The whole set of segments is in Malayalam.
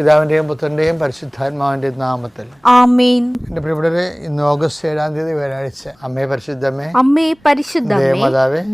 പിതാവിന്റെയും പുത്രന്റെയും പരിശുദ്ധാത്മാവിന്റെയും നാമത്തിൽ. ആമേൻ. എന്റെ പ്രിയപ്പെട്ടവരെ ഇന്ന് ഓഗസ്റ്റ് ഏഴാം തീയതി വ്യാഴാഴ്ച. അമ്മേ പരിശുദ്ധമേ അമ്മേ പരിശുദ്ധമേ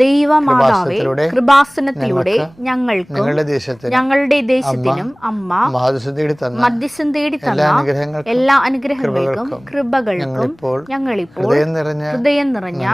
ദേവമാതാവേ, കൃപാസനത്തിലൂടെ ഞങ്ങൾക്ക് ഞങ്ങളുടെ ദേശത്തിന് ഞങ്ങളുടെ ദേശത്തിനും അമ്മ മഹാദിവസം തേടി തന്ന മധ്യസ്ഥം തേടി എല്ലാ അനുഗ്രഹങ്ങൾക്കും എല്ലാ അനുഗ്രഹങ്ങൾക്കും കൃപകൾക്കും ഞങ്ങളിപ്പോൾ ഹൃദയം നിറഞ്ഞ ഹൃദയം നിറഞ്ഞ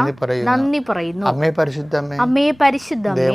നന്ദി പറയുന്നു. അമ്മേ പരിശുദ്ധമേ അമ്മേ പരിശുദ്ധമേ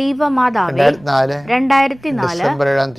ദേവമാതാവേ രണ്ടായിരത്തി നാല്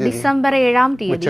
ഡിസംബർ ഏഴാം തീയതി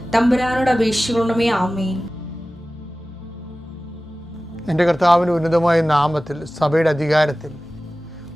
തമ്പുരാനോട് അപേക്ഷിക്കണമേ ആമേൻ. എന്റെ കർത്താവിന്റെ ഉന്നതമായ നാമത്തിൽ സഭയുടെ അധികാരത്തിൽ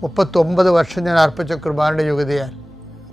മുപ്പത്തൊമ്പത് വർഷം ഞാൻ അർപ്പിച്ച കുർബാനയുടെ യോഗ്യതയാൽ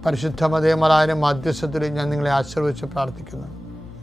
പരിശുദ്ധ മതേമലായ മധ്യസ്ഥത്തിൽ ഞാൻ നിങ്ങളെ ആശീർവദിച്ച് പ്രാർത്ഥിക്കുന്നു.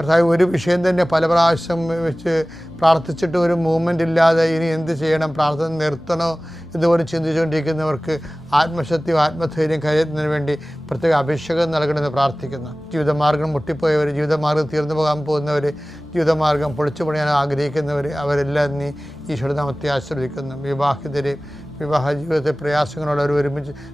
കർത്താവ് ഒരു വിഷയം തന്നെ പല പ്രാവശ്യം വെച്ച് പ്രാർത്ഥിച്ചിട്ട് ഒരു മൂവ്മെന്റ് ഇല്ലാതെ ഇനി എന്ത് ചെയ്യണം? പ്രാർത്ഥന നിർത്തണോ? ഇതുപോലെ ചിന്തിച്ചുകൊണ്ടിരിക്കുന്നവർക്ക് ആത്മശക്തി ആത്മധൈര്യം കരുതുന്നതിന് വേണ്ടി പ്രത്യേക അഭിഷേകം നൽകണമെന്ന് പ്രാർത്ഥിക്കുന്നു. ജീവിതമാർഗം മുട്ടിപ്പോയവർ ജീവിതമാർഗം തീർന്നു പോകാൻ പോകുന്നവർ ജീവിതമാർഗം പൊളിച്ചു പണിയാൻ ആഗ്രഹിക്കുന്നവർ അവരെല്ലാം നീ ഈശ്വര നാമത്തെ ആശ്രയിക്കുന്നു വിവാഹിതരെ വിവാഹ ജീവിതത്തെ പ്രയാസങ്ങളുള്ളവർ ഒരുമിച്ച്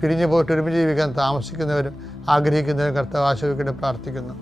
പിരിഞ്ഞു പോയിട്ട് ഒരുമിച്ച് ജീവിക്കാൻ താമസിക്കുന്നവരും ആഗ്രഹിക്കുന്നവരും കർത്താവ് ആശ്രയിക്കേണ്ടി പ്രാർത്ഥിക്കുന്നു.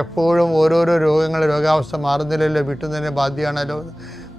എപ്പോഴും ഓരോരോ രോഗങ്ങൾ രോഗാവസ്ഥ മാറുന്നില്ലല്ലോ തന്നെ ബാധ്യമാണല്ലോ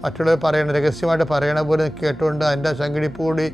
മറ്റുള്ളവർ പറയണ രഹസ്യമായിട്ട് പറയണ പോലെ കേട്ടുകൊണ്ട് അതിന്റെ കൂടി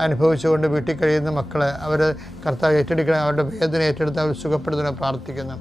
അനുഭവിച്ചുകൊണ്ട് വീട്ടിൽ കഴിയുന്ന മക്കളെ അവർ കർത്താവ് ഏറ്റെടുക്കണം അവരുടെ വേദന ഏറ്റെടുത്ത് അവർ സുഖപ്പെടുത്തണം പ്രാർത്ഥിക്കുന്നു.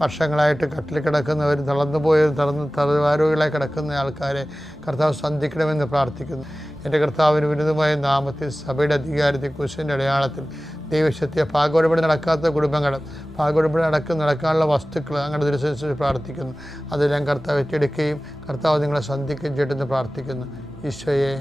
വർഷങ്ങളായിട്ട് കട്ടിൽ കിടക്കുന്നവർ തളർന്നു പോയവർ തളർന്ന് തലവാരോഗികളായി കിടക്കുന്ന ആൾക്കാരെ കർത്താവ് സന്ധിക്കണമെന്ന് പ്രാർത്ഥിക്കുന്നു. എന്റെ കർത്താവിന് വിരുദ്ധമായ നാമത്തിൽ സഭയുടെ അധികാരത്തിൽ കുശിന്റെ അടയാളത്തിൽ ദൈവശക്തിയെ പാകോടപടി നടക്കാത്ത കുടുംബങ്ങൾ പാകോടപടി നടക്കുന്ന നടക്കാനുള്ള വസ്തുക്കൾ അങ്ങനെ ദുരിതനുസരിച്ച് പ്രാർത്ഥിക്കുന്നു. അതെല്ലാം കർത്താവ് ഏറ്റെടുക്കുകയും കർത്താവ് നിങ്ങളെ സന്ധിക്കുകയും ചെയ്തെന്ന് പ്രാർത്ഥിക്കുന്നു. ഈശോയെ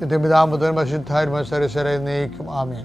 നിത്യപിതാമുതൻ പരിശുദ്ധാത്മ സരസ്വരെ നയിക്കും ആമേ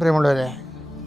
പ്രിയമുള്ളവരെ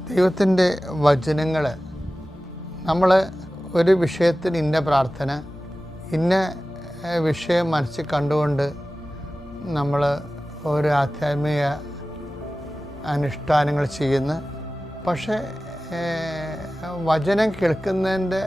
ദൈവത്തിന്റെ വചനങ്ങൾ നമ്മൾ ഒരു വിഷയത്തിന് ഇന്ന പ്രാർത്ഥന ഇന്ന വിഷയം മനസ്സിൽ കണ്ടുകൊണ്ട് നമ്മൾ ഒരു ആധ്യാത്മിക അനുഷ്ഠാനങ്ങൾ ചെയ്യുന്നു. പക്ഷേ വചനം കേൾക്കുന്നതിന്റെ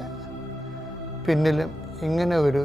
പിന്നിലും ഇങ്ങനെ ഒരു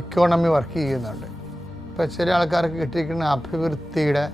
ഇക്കോണമി വർക്ക് ചെയ്യുന്നുണ്ട്. ഇപ്പോൾ ചില ആൾക്കാർക്ക് കിട്ടിയിരിക്കുന്ന അഭിവൃദ്ധിയുടെ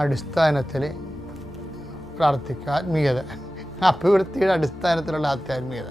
അടിസ്ഥാനത്തിൽ പ്രാർത്ഥിക്കുക ആത്മീയത. അഭിവൃദ്ധിയുടെ അടിസ്ഥാനത്തിലുള്ള ആധ്യാത്മികത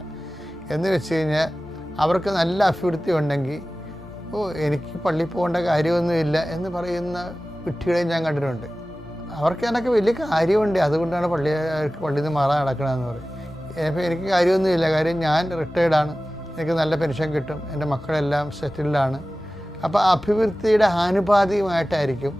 എന്ന് വെച്ച് കഴിഞ്ഞാൽ അവർക്ക് നല്ല അഭിവൃദ്ധി ഉണ്ടെങ്കിൽ ഓ എനിക്ക് പള്ളി പോകേണ്ട കാര്യമൊന്നുമില്ല എന്ന് പറയുന്ന കുട്ടികളെയും ഞാൻ കണ്ടിട്ടുണ്ട്. അവർക്ക് എന്നൊക്കെ വലിയ കാര്യമുണ്ട്. അതുകൊണ്ടാണ് പള്ളി പള്ളിയിൽ നിന്ന് മാറാൻ നടക്കണമെന്ന് പറയും അപ്പോൾ എനിക്ക് കാര്യമൊന്നുമില്ല കാര്യം ഞാൻ റിട്ടയർഡാണ് എനിക്ക് നല്ല പെൻഷൻ കിട്ടും. എന്റെ മക്കളെല്ലാം സെറ്റിൽഡാണ് അപ്പോൾ അഭിവൃദ്ധിയുടെ ആനുപാതികമായിട്ടായിരിക്കും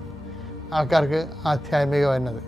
ആൾക്കാർക്ക് ആധ്യാത്മികം വരുന്നത്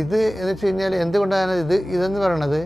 ഇത് എന്ന് വെച്ച് കഴിഞ്ഞാൽ എന്തുകൊണ്ടാണ് ഇത് ഇതെന്ന് പറയണത്?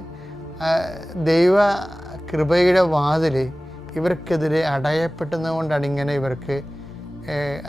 ദൈവ കൃപയുടെ വാതിൽ ഇവർക്കെതിരെ അടയപ്പെട്ടുന്നതുകൊണ്ടാണ് ഇങ്ങനെ ഇവർക്ക്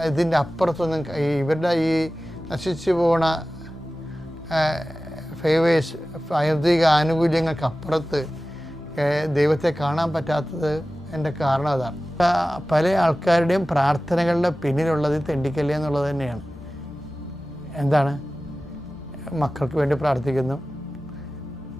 ഇതിന്റെ അപ്പുറത്തൊന്നും ഇവരുടെ ഈ നശിച്ചു പോണ ഫേവേഴ്സ് ഭൗതിക ആനുകൂല്യങ്ങൾക്ക് അപ്പുറത്ത് ദൈവത്തെ കാണാൻ പറ്റാത്തത് എന്റെ കാരണം അതാണ്. പല ആൾക്കാരുടെയും പ്രാർത്ഥനകളുടെ പിന്നിലുള്ളത് തെണ്ടിക്കല്ലേ എന്നുള്ളത് തന്നെയാണ്. എന്താണ്? മക്കൾക്ക് വേണ്ടി പ്രാർത്ഥിക്കുന്നു.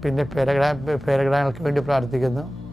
പിന്നെ പേരഗ്രാ പേരഗ്രാങ്ങൾക്ക് വേണ്ടി പ്രാർത്ഥിക്കുന്നു.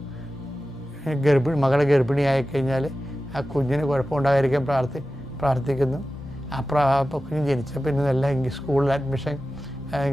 ഗർഭിണി മകളെ ഗർഭിണിയായി കഴിഞ്ഞാൽ ആ കുഞ്ഞിന് കുഴപ്പമുണ്ടാകാതിരിക്കാൻ പ്രാർത്ഥി പ്രാർത്ഥിക്കുന്നു. ആ പ്രാ കുഞ്ഞ് ജനിച്ച പിന്നെ നല്ല സ്കൂളിൽ അഡ്മിഷൻ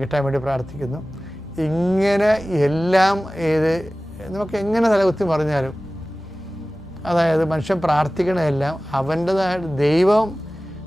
കിട്ടാൻ വേണ്ടി പ്രാർത്ഥിക്കുന്നു. ഇങ്ങനെ എല്ലാം ഏത് നമുക്ക് എങ്ങനെ തലകുത്തി പറഞ്ഞാലും അതായത് മനുഷ്യൻ പ്രാർത്ഥിക്കണതെല്ലാം അവന്റെതായ ദൈവം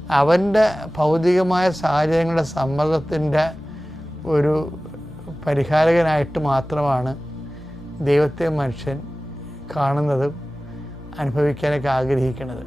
അവന്റെ ഭൗതികമായ സാഹചര്യങ്ങളുടെ സമ്മർദ്ദത്തിന്റെ ഒരു പരിഹാരകനായിട്ട് മാത്രമാണ് ദൈവത്തെ മനുഷ്യൻ കാണുന്നതും അനുഭവിക്കാനൊക്കെ ആഗ്രഹിക്കുന്നത്.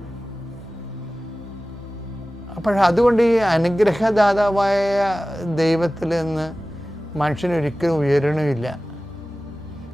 അപ്പോൾ അതുകൊണ്ട് ഈ അനുഗ്രഹദാതാവായ ദൈവത്തിൽ നിന്ന് മനുഷ്യൻ ഒരിക്കലും ഉയരണമില്ല.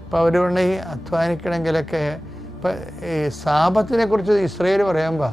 ഇപ്പോൾ അവരുകൊണ്ട് ഈ അധ്വാനിക്കണമെങ്കിലൊക്കെ ഇപ്പം ഈ സാപത്തിനെ കുറിച്ച് ഇസ്രയേൽ പറയുമ്പോൾ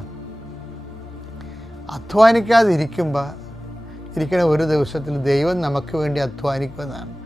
അധ്വാനിക്കാതിരിക്കുമ്പോൾ ഇരിക്കുന്ന ഒരു ദിവസത്തിൽ ദൈവം നമുക്ക് വേണ്ടി അധ്വാനിക്കുമെന്നാണ്.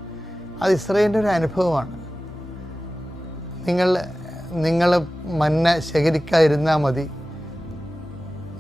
അത് ഇസ്രയേലിന്റെ ഒരു അനുഭവമാണ്. നിങ്ങൾ നിങ്ങൾ മന്ന ശേഖരിക്കാതിരുന്നാൽ മതി.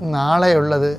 നാളെയുള്ളത്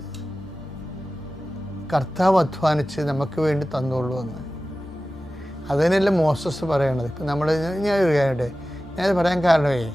കർത്താവ് അധ്വാനിച്ച് നമുക്ക് വേണ്ടി തന്നോളൂ എന്ന്. അതിനല്ല മോസസ് പറയണത്? ഇപ്പം നമ്മൾ ഞാൻ ഒരു കാര്യമുണ്ട് ഞാനത് പറയാൻ കാരണമേ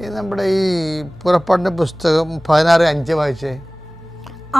ഈ നമ്മുടെ ഈ പുറപ്പാടിന്റെ പുസ്തകം പതിനാറ് അഞ്ച് വായിച്ചേ?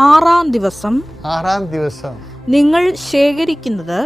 ആറാം ദിവസം ആറാം ദിവസം നിങ്ങൾ ശേഖരിക്കുന്നത്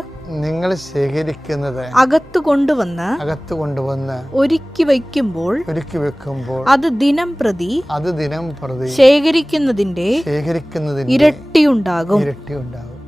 നിങ്ങൾ ശേഖരിക്കുന്നത് അകത്ത് കൊണ്ടുവന്ന് അകത്ത് കൊണ്ടുവന്ന് ഒരുക്കി വയ്ക്കുമ്പോൾ ഒരുക്കി വെക്കുമ്പോൾ അത് ദിനം പ്രതി അത് ദിനം പ്രതി ശേഖരിക്കുന്നതിന്റെ ശേഖരിക്കുന്നതിന് ഇരട്ടിയുണ്ടാകും ഇരട്ടി ഉണ്ടാകും.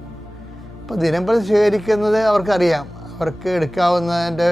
അപ്പോൾ ദിനം പ്രതി ശേഖരിക്കുന്നത് അവർക്കറിയാം. അവർക്ക് എടുക്കാവുന്നതിന്റെ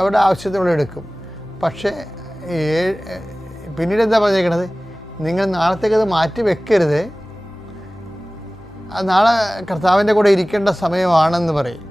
അവരുടെ ആവശ്യത്തിനുള്ള എടുക്കും. പക്ഷേ പിന്നീട് എന്താ പറഞ്ഞേക്കണത്? നിങ്ങൾ നാളത്തേക്ക് അത് മാറ്റി വെക്കരുത്. നാളെ കർത്താവിന്റെ കൂടെ ഇരിക്കേണ്ട സമയമാണെന്ന് പറയും.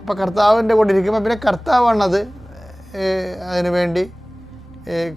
അപ്പോൾ കർത്താവിന്റെ കൂടെ ഇരിക്കുമ്പോൾ പിന്നെ കർത്താവാണത് അതിനുവേണ്ടി അതിനു വേണ്ടി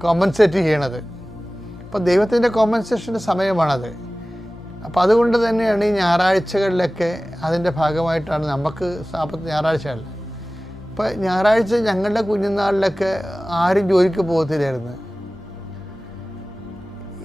കോമ്പൻസേറ്റ് ചെയ്യണത്. അപ്പോൾ ദൈവത്തിന്റെ കോമ്പൻസേഷന്റെ സമയമാണത്. അപ്പോൾ അതുകൊണ്ട് തന്നെയാണ് ഈ ഞായറാഴ്ചകളിലൊക്കെ അതിന്റെ ഭാഗമായിട്ടാണ് നമുക്ക് സാപ്പത്ത് ഞായറാഴ്ചകളിൽ ഇപ്പോൾ ഞായറാഴ്ച ഞങ്ങളുടെ കുഞ്ഞുനാളിലൊക്കെ ആരും ജോലിക്ക് പോകത്തില്ലായിരുന്നു.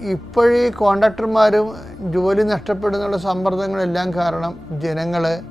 ഇപ്പോഴീ കോൺട്രാക്ടർമാരും ജോലി നഷ്ടപ്പെടുന്നുള്ള സമ്മർദ്ദങ്ങളെല്ലാം കാരണം ജനങ്ങൾ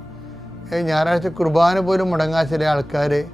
ഞായറാഴ്ച കുർബാന പോലും മുടങ്ങാൻ ചില ആൾക്കാർ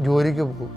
ജോലിക്ക് പോകും.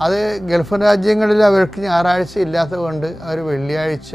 അത് ഗൾഫ് രാജ്യങ്ങളിൽ അവർക്ക് ഞായറാഴ്ച ഇല്ലാത്തത് കൊണ്ട് അവർ വെള്ളിയാഴ്ച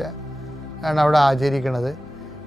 ആണ് അവിടെ ആചരിക്കുന്നത്.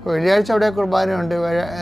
വെള്ളിയാഴ്ച അവിടെ കുർബാനയുണ്ട്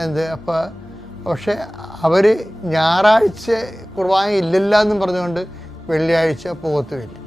എന്ത് അപ്പോൾ പക്ഷേ അവർ ഞായറാഴ്ച കുർബാന ഇല്ലല്ല എന്നും പറഞ്ഞുകൊണ്ട് വെള്ളിയാഴ്ച പോകത്തുമില്ല.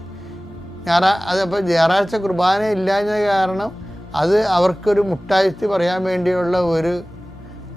ഞായറാ അതപ്പോൾ ഞായറാഴ്ച കുർബാന ഇല്ലാഞ്ഞ കാരണം അത് അവർക്കൊരു മുട്ടാഴ്ത്തി പറയാൻ വേണ്ടിയുള്ള ഒരു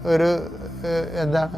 ഒരു എന്താണ്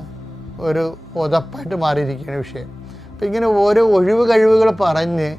ഒരു ഉതപ്പായിട്ട് മാറിയിരിക്കുന്ന വിഷയം. അപ്പം ഇങ്ങനെ ഓരോ ഒഴിവ് കഴിവുകൾ പറഞ്ഞ്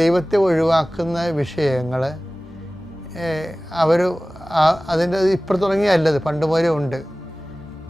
ദൈവത്തെ ഒഴിവാക്കുന്ന വിഷയങ്ങൾ അവർ അതിന്റെ ഇപ്പം തുടങ്ങിയല്ലത് പണ്ട് പോലെ ഉണ്ട്.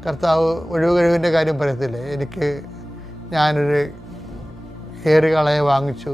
കർത്താവ് ഒഴിവ് കഴിവിന്റെ കാര്യം പറയത്തില്ലേ? എനിക്ക് ഞാനൊരു ഏറുകളയെ വാങ്ങിച്ചു.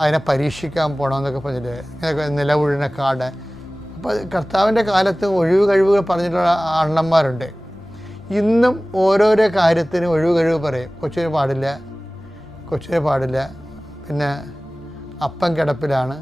അതിനെ പരീക്ഷിക്കാൻ പോകണമെന്നൊക്കെ പറഞ്ഞിട്ട് ഇങ്ങനെയൊക്കെ കാട് അപ്പോൾ കർത്താവിന്റെ കാലത്ത് ഒഴിവ് കഴിവുകൾ പറഞ്ഞിട്ടുള്ള അണ്ണന്മാരുണ്ട്. ഇന്നും ഓരോരോ കാര്യത്തിനും ഒഴിവ് കഴിവ് പറയും. കൊച്ചിന് പാടില്ല കൊച്ചിന് പാടില്ല. പിന്നെ അപ്പൻ കിടപ്പിലാണ്.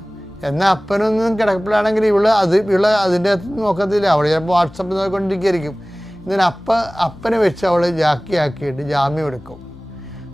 എന്നാൽ അപ്പനൊന്നും കിടപ്പിലാണെങ്കിൽ ഇവൾ അത് ഇവൾ അതിന്റെ അകത്ത് നോക്കത്തില്ല. അവൾ ചിലപ്പോൾ വാട്സപ്പിൽ നോക്കിക്കൊണ്ടിരിക്കുകയായിരിക്കും ഇന്നലെ അപ്പ അപ്പനെ വെച്ച് അവൾ ജാക്കിയാക്കിയിട്ട് ജാമ്യം എടുക്കും.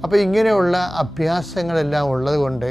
അപ്പോൾ ഇങ്ങനെയുള്ള അഭ്യാസങ്ങളെല്ലാം ഉള്ളത് കൊണ്ട്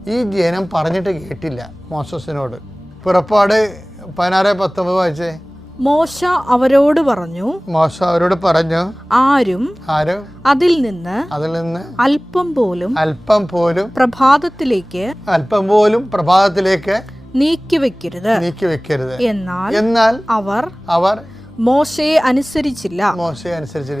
ഈ ജനം പറഞ്ഞിട്ട് കേട്ടില്ല മോശസിനോട്. പുറപ്പാട് പതിനാറ് പത്തൊമ്പത് വായിച്ചേ? മോശ അവരോട് പറഞ്ഞു മോശ അവരോട് പറഞ്ഞു ആരും ആരും? അതിൽ നിന്ന് അതിൽ നിന്ന് അല്പം പോലും അല്പം പോലും പ്രഭാതത്തിലേക്ക് അല്പം പോലും പ്രഭാതത്തിലേക്ക് നീക്കി വെക്കരുത് നീക്കി വെക്കരുത് എന്നാൽ എന്നാൽ അവർ അവർ മോശയെ അനുസരിച്ചില്ല. മോശയെ അനുസരിച്ചില്ല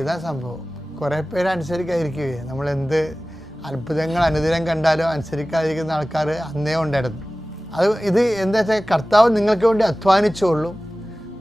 ഇതാ സംഭവം. കുറെ പേര് അനുസരിക്കാതിരിക്കുകയെ നമ്മൾ എന്ത് അത്ഭുതങ്ങൾ അനുദിനം കണ്ടാലോ അനുസരിക്കാതിരിക്കുന്ന ആൾക്കാർ അന്നേ ഉണ്ടായിരുന്നു. അത് ഇത് എന്താ വെച്ചാൽ കർത്താവ് നിങ്ങൾക്ക് വേണ്ടി അധ്വാനിച്ചുള്ളൂ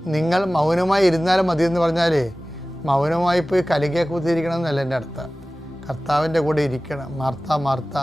നിങ്ങൾ മൗനമായി ഇരുന്നാലും മതി എന്ന് പറഞ്ഞാൽ മൗനമായി പോയി കലികയെ കുത്തിയിരിക്കണം എന്നല്ല എന്റെ അർത്ഥം. കർത്താവിന്റെ കൂടെ ഇരിക്കണം. മാർത്ത മാർത്ത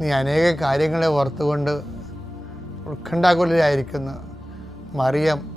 നീ അനേക കാര്യങ്ങളെ ഓർത്തുകൊണ്ട് ഉത്കണ്ഠാകുലരായിരിക്കുന്നു. മറിയം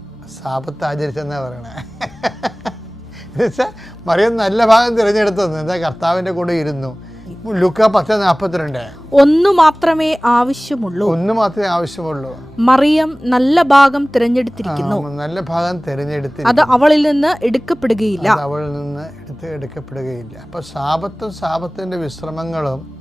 സാപത്ത് ആചരിച്ചെന്നാണ് പറയണേ. എന്നുവെച്ചാൽ മറിയം നല്ല ഭാഗം തിരഞ്ഞെടുത്തെന്ന് എന്താ കർത്താവിന്റെ കൂടെ ഇരുന്നു. ലുക്ക പത്ത് നാൽപ്പത്തിരണ്ട് ഒന്നു മാത്രമേ ആവശ്യമുള്ളൂ. ഒന്ന് മാത്രമേ ആവശ്യമുള്ളൂ. മറിയം നല്ല ഭാഗം തിരഞ്ഞെടുത്തിരിക്കുന്നു. നല്ല ഭാഗം തിരഞ്ഞെടുത്തി അത് അവളിൽ നിന്ന് എടുക്കപ്പെടുകയില്ല. അവളിൽ നിന്ന് എടുത്ത് എടുക്കപ്പെടുകയില്ല. അപ്പൊ സാപത്തും സാപത്തിന്റെ വിശ്രമങ്ങളും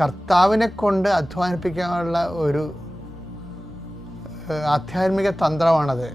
കർത്താവിനെ കൊണ്ട് അധ്വാനിപ്പിക്കാനുള്ള ഒരു ആധ്യാത്മിക തന്ത്രമാണത്.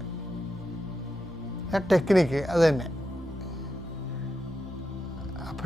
ടെക്നിക്ക് അത് തന്നെ.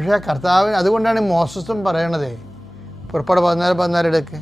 പക്ഷേ കർത്താവിന് അതുകൊണ്ടാണ് മോസസും പറയണതേ. പുറപ്പാട് പതിനാല് പതിനാല് എടുക്ക്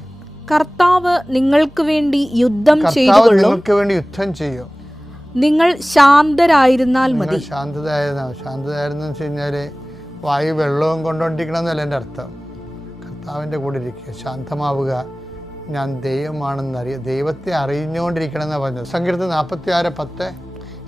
കർത്താവ് നിങ്ങൾക്ക് വേണ്ടി യുദ്ധം നിങ്ങൾക്ക് വേണ്ടി യുദ്ധം ചെയ്യോ. നിങ്ങൾ ശാന്തരായിരുന്നാൽ മതി. ശാന്തതായിരുന്ന ശാന്തതായിരുന്നു വെച്ച് കഴിഞ്ഞാൽ വായു വെള്ളവും കൊണ്ടുകൊണ്ടിരിക്കണം എന്നല്ല എന്റെ അർത്ഥം. കർത്താവിന്റെ കൂടെ ഇരിക്കുക ശാന്തമാവുക. ഞാൻ ദൈവമാണെന്ന് അറിയ ദൈവത്തെ അറിഞ്ഞുകൊണ്ടിരിക്കണം എന്നാണ് പറഞ്ഞത്. സങ്കീർത്തം നാൽപ്പത്തി ആറ് പത്ത്.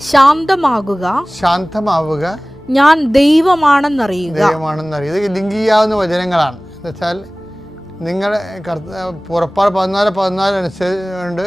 ശാന്തമാകുക. ശാന്തമാവുക. ഞാൻ ദൈവമാണെന്നറിയുക. ദൈവമാണെന്നറിയുക. ഇത് വചനങ്ങളാണ്. എന്നുവെച്ചാൽ നിങ്ങൾ പുറപ്പാട് പതിനാല് പതിനാല് അനുസരിച്ചുകൊണ്ട്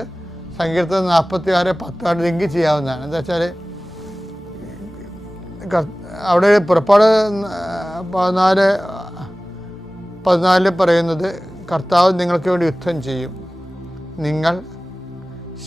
സങ്കീർത്തനം നാൽപ്പത്തി ആറ് പത്തോട് ലിങ്ക് ചെയ്യാവുന്നതാണ്. എന്താ വെച്ചാൽ അവിടെ പുറപ്പാട് പതിനാല് പതിനാലിൽ പറയുന്നത് കർത്താവ് നിങ്ങൾക്ക് വേണ്ടി യുദ്ധം ചെയ്യും. നിങ്ങൾ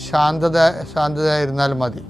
ശാന്തത ശാന്തതയായിരുന്നാൽ മതി.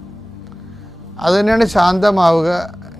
അത് തന്നെയാണ് ശാന്തമാവുക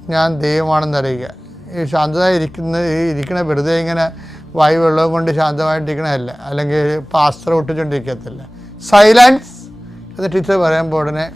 ഞാൻ ദൈവമാണെന്ന് അറിയുക. ഈ ശാന്തത ഇരിക്കുന്ന ഈ ഇരിക്കണ വെറുതെ ഇങ്ങനെ വായു വെള്ളവും കൊണ്ട് ശാന്തമായിട്ടിരിക്കണമല്ല അല്ലെങ്കിൽ പാസ്ത്ര ഒട്ടിച്ചുകൊണ്ടിരിക്കത്തില്ല സൈലൻസ് അത് ടീച്ചർ പറയുമ്പോൾ ഉടനെ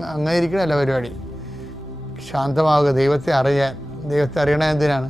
അങ്ങനെ ഇരിക്കണമല്ല പരിപാടി. ശാന്തമാവുക ദൈവത്തെ അറിയാൻ. ദൈവത്തെ അറിയണ എന്തിനാണ്?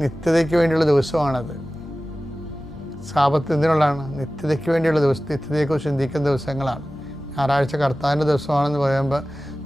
നിത്യതയ്ക്ക് വേണ്ടിയുള്ള ദിവസമാണത്. സാപത്ത് എന്തിനുള്ളതാണ്? നിത്യതയ്ക്ക് വേണ്ടിയുള്ള ദിവസം നിത്യതയെക്കുറിച്ച് ചിന്തിക്കുന്ന ദിവസങ്ങളാണ്. ഞായറാഴ്ച കർത്താവിന്റെ ദിവസമാണെന്ന് പറയുമ്പോൾ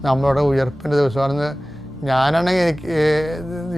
നമ്മളുടെ ഉയർപ്പിന്റെ ദിവസമാണെന്ന് ഞാനാണെങ്കിൽ എനിക്ക്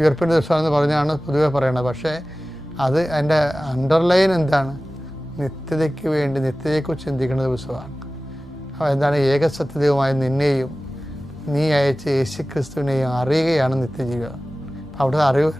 യൂറോപ്യൻ ദിവസമാണെന്ന് പറഞ്ഞാണ് പൊതുവെ പറയണത്. പക്ഷേ അത് അതിന്റെ അണ്ടർലൈൻ എന്താണ്? നിത്യതയ്ക്ക് വേണ്ടി നിത്യതയെക്കുറിച്ച് ചിന്തിക്കുന്ന ദിവസമാണ്. അപ്പോൾ എന്താണ്? ഏകസത്യതയുമായ നിന്നെയും നീ അയച്ച യേശു ക്രിസ്തുവിനെയും അറിയുകയാണ് നിത്യജീവിതം. അവിടെ അറിവ്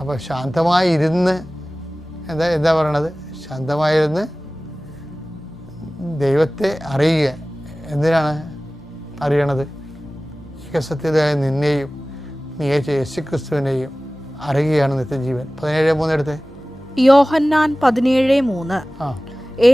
അപ്പോൾ ശാന്തമായി ഇരുന്ന് എന്താ എന്താ പറയണത്? ശാന്തമായിരുന്ന് ദൈവത്തെ അറിയുക. എന്തിനാണ് അറിയണത്? ഏകസത്യതയായ നിന്നെയും നീ അയച്ച യേശു ക്രിസ്തുവിനെയും അറിയുകയാണ് നിത്യജീവൻ. പതിനേഴ് മൂന്നെടുത്ത് യോഹന്നാൻ പതിനേഴ് മൂന്ന്.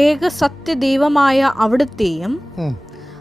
ഏക സത്യദൈവമായ അവിടുത്തെയും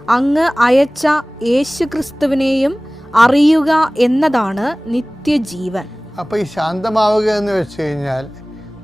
അങ്ങ് അയച്ച യേശുക്രിസ്തുവിനെയും അറിയുക എന്നതാണ് നിത്യജീവൻ. അപ്പോൾ ഈ ശാന്തമാവുക എന്ന് വെച്ച് കഴിഞ്ഞാൽ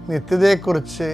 നിത്യതയെക്കുറിച്ച്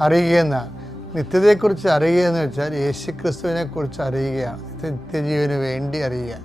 അറിയുക എന്നാണ്. നിത്യതയെക്കുറിച്ച് അറിയുക എന്ന് വെച്ചാൽ യേശുക്രിസ്തുവിനെ കുറിച്ച് അറിയുകയാണ്. നിത്യ- നിത്യജീവന് വേണ്ടി അറിയുക.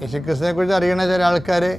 യേശുക്രിസ്തുവിനെ കുറിച്ച് അറിയണ ചില ആൾക്കാർ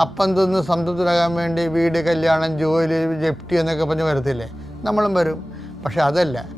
അപ്പം തിന്ന് സംതൃപ്തരാകാൻ വേണ്ടി വീട് കല്യാണം ജോലി ജപ്തി എന്നൊക്കെ പറഞ്ഞ് വരത്തില്ലേ? നമ്മളും വരും. പക്ഷെ അതല്ല.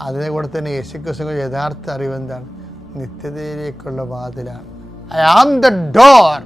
അതിനെ കൂടെ തന്നെ യേശുക്രിസ്തു യഥാർത്ഥ അറിവ് എന്താണ്? നിത്യതയിലേക്കുള്ള വാതിലാണ്. I am the door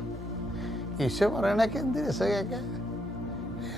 Isho പറയണൊക്കെ എന്ത് രസം കേൾക്കാൻ?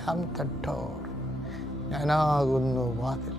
ഐ ആം ദ ഡോർ ഞാനാകുന്നു വാതിൽ.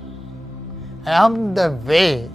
ഐ ആം ദ വേ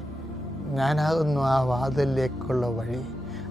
ഞാനാകുന്നു ആ വാതിലിലേക്കുള്ള വഴി.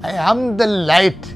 ഐ ആം ദ ലൈറ്റ്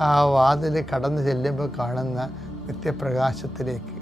ആ വാതിൽ കടന്നു ചെല്ലുമ്പോൾ കാണുന്ന നിത്യപ്രകാശത്തിലേക്ക്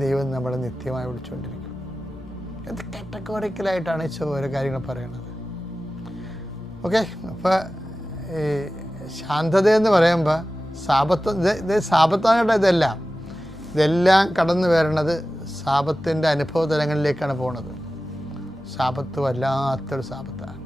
ദൈവം നമ്മളെ നിത്യമായി വിളിച്ചുകൊണ്ടിരിക്കും ഇത് കാറ്റഗോറിക്കലായിട്ടാണ് ഈശോ ഓരോ കാര്യങ്ങൾ പറയുന്നത്. ഓക്കെ അപ്പോൾ ഈ ശാന്തത എന്ന് പറയുമ്പോൾ സാപത്ത് ഇത് ഇത് സാപത്താനായിട്ട് ഇതെല്ലാം. ഇതെല്ലാം കടന്നു വരണത് സാപത്തിന്റെ അനുഭവ തലങ്ങളിലേക്കാണ് പോണത്. സാപത്ത് വല്ലാത്തൊരു സാപത്താണ്.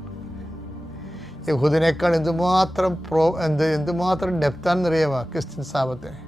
യഹൂദിനേക്കാൾ എന്തുമാത്രം പ്രോ എന്ത് എന്തുമാത്രം ഡെപ്താണെന്നറിയാമോ ക്രിസ്ത്യൻ സാപത്തിന്.